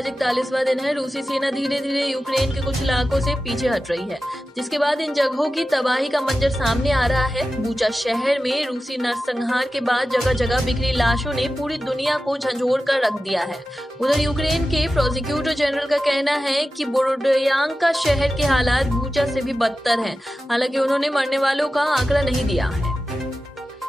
आज इकतालीसवा दिन है। रूसी सेना धीरे धीरे यूक्रेन के कुछ इलाकों से पीछे हट रही है। जिसके बाद इन जगहों की तबाही का मंजर सामने आ रहा है। बूचा शहर में रूसी नरसंहार के बाद जगह जगह बिखरी लाशों ने पूरी दुनिया को झंझोर कर रख दिया है। उधर यूक्रेन के प्रोसिक्यूटर जनरल का कहना है कि बोरोडयांका शहर के हालात बूचा से भी बदतर है। हालाँकि उन्होंने मरने वालों का आंकड़ा नहीं दिया है।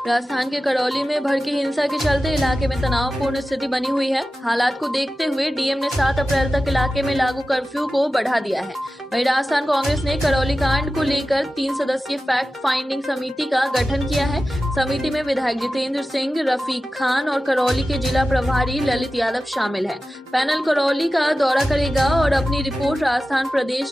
राजस्थान के करौली में भड़की हिंसा के चलते इलाके में तनावपूर्ण स्थिति बनी हुई है। हालात को देखते हुए डीएम ने 7 अप्रैल तक इलाके में लागू कर्फ्यू को बढ़ा दिया है। वहीं राजस्थान कांग्रेस ने करौली कांड को लेकर तीन सदस्यीय फैक्ट फाइंडिंग समिति का गठन किया है। समिति में विधायक जितेंद्र सिंह, रफीक खान और करौली के जिला प्रभारी ललित यादव शामिल है। पैनल करौली का दौरा करेगा और अपनी रिपोर्ट राजस्थान प्रदेश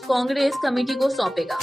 कांग्रेस कमेटी को सौंपेगा।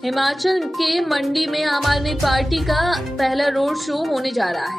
हिमाचल के मंडी में आम आदमी पार्टी का पहला रोड शो होने जा रहा है।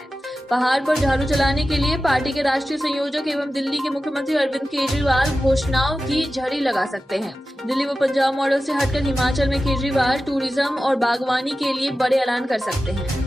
पहाड़ पर झाड़ू चलाने के लिए पार्टी के राष्ट्रीय संयोजक एवं दिल्ली के मुख्यमंत्री अरविंद केजरीवाल घोषणाओं की झड़ी लगा सकते हैं। दिल्ली व पंजाब मॉडल से हटकर हिमाचल में केजरीवाल टूरिज़्म और बागवानी के लिए बड़े ऐलान कर सकते हैं।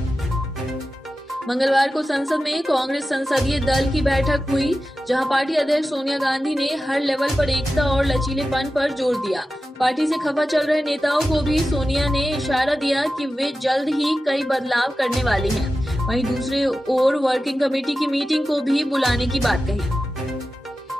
मंगलवार को संसद में कांग्रेस संसदीय दल की बैठक हुई, जहाँ पार्टी अध्यक्ष सोनिया गांधी ने हर लेवल पर एकता और लचीलेपन पर ज़ोर दिया। पार्टी से खफा चल रहे नेताओं को भी सोनिया ने इशारा दिया कि वे जल्द ही कई बदलाव करने वाली हैं। वहीं दूसरी ओर वर्किंग कमेटी की मीटिंग को भी बुलाने की बात कही।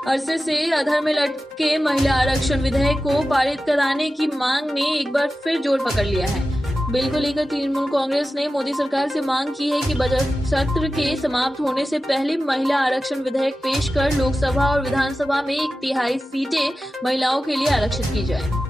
अरसे से अधर में लटके महिला आरक्षण विधेयक को पारित कराने की मांग ने एक बार फिर ज़ोर पकड़ लिया है। बिल को लेकर तृणमूल कांग्रेस ने मोदी सरकार से मांग की है कि बजट सत्र के समाप्त होने से पहले महिला आरक्षण विधेयक पेश कर लोकसभा और विधानसभा में एक तिहाई सीटें महिलाओं के लिए आरक्षित की जाए।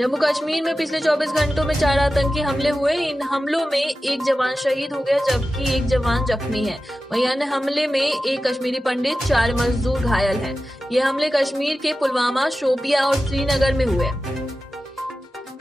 जम्मू कश्मीर में पिछले 24 घंटों में चार आतंकी हमले हुए। इन हमलों में एक जवान शहीद हो गया, जबकि एक जवान जख्मी है। वहीं अन्य हमले में एक कश्मीरी पंडित, चार मजदूर घायल हैं। ये हमले कश्मीर के पुलवामा, शोपिया और श्रीनगर में हुए।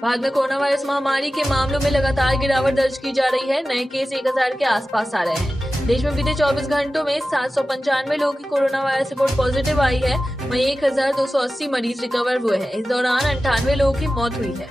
भारत में कोरोना वायरस महामारी के मामलों में लगातार गिरावट दर्ज की जा रही है। नए केस एक हज़ार के आसपास आ रहे हैं। देश में बीते 24 घंटों में सात सौ पंचानवे लोगों की कोरोना वायरस रिपोर्ट पॉजिटिव आई है। वहीं एक हज़ार दो सौ अस्सी मरीज़ रिकवर हुए हैं। इस दौरान अंठानवे लोगों की मौत हुई है।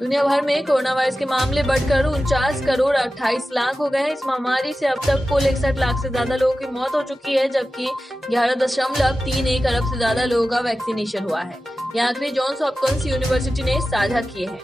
दुनिया भर में कोरोना वायरस के मामले बढ़कर उनचास करोड़ अट्ठाईस लाख हो गए हैं। इस महामारी से अब तक कुल इकसठ लाख से ज़्यादा लोगों की मौत हो चुकी है, जबकि ग्यारह दशमलव तीन एक अरब से ज़्यादा लोगों का वैक्सीनेशन हुआ है। ये आंकड़े जॉन्स हॉपकिंस यूनिवर्सिटी ने साझा किए हैं।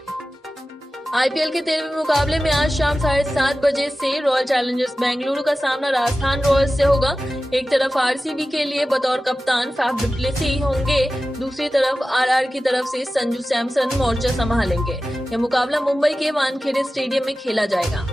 आईपीएल के तेरहवें मुकाबले में आज शाम साढ़े सात बजे से रॉयल चैलेंजर्स बेंगलुरु का सामना राजस्थान रॉयल्स से होगा। एक तरफ़ आरसीबी के लिए बतौर कप्तान फैफ डिप्लेसी होंगे। दूसरी तरफ़ आरआर की तरफ़ से संजू सैमसन मोर्चा संभालेंगे। यह मुकाबला मुंबई के वानखेड़े स्टेडियम में खेला जाएगा।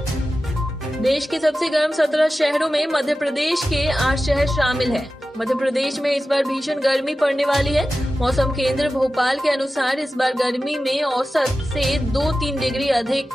देश के सबसे गर्म सत्रह शहरों में मध्य प्रदेश के आठ शहर शामिल हैं। मध्य प्रदेश में इस बार भीषण गर्मी पड़ने वाली है। मौसम केंद्र भोपाल के अनुसार इस बार गर्मी में औसत से दो तीन डिग्री अधिक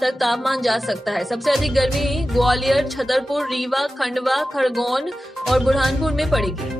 तक तापमान जा सकता है। सबसे अधिक गर्मी ग्वालियर, छतरपुर, रीवा, खंडवा, खरगोन और बुरहानपुर में पड़ेगी।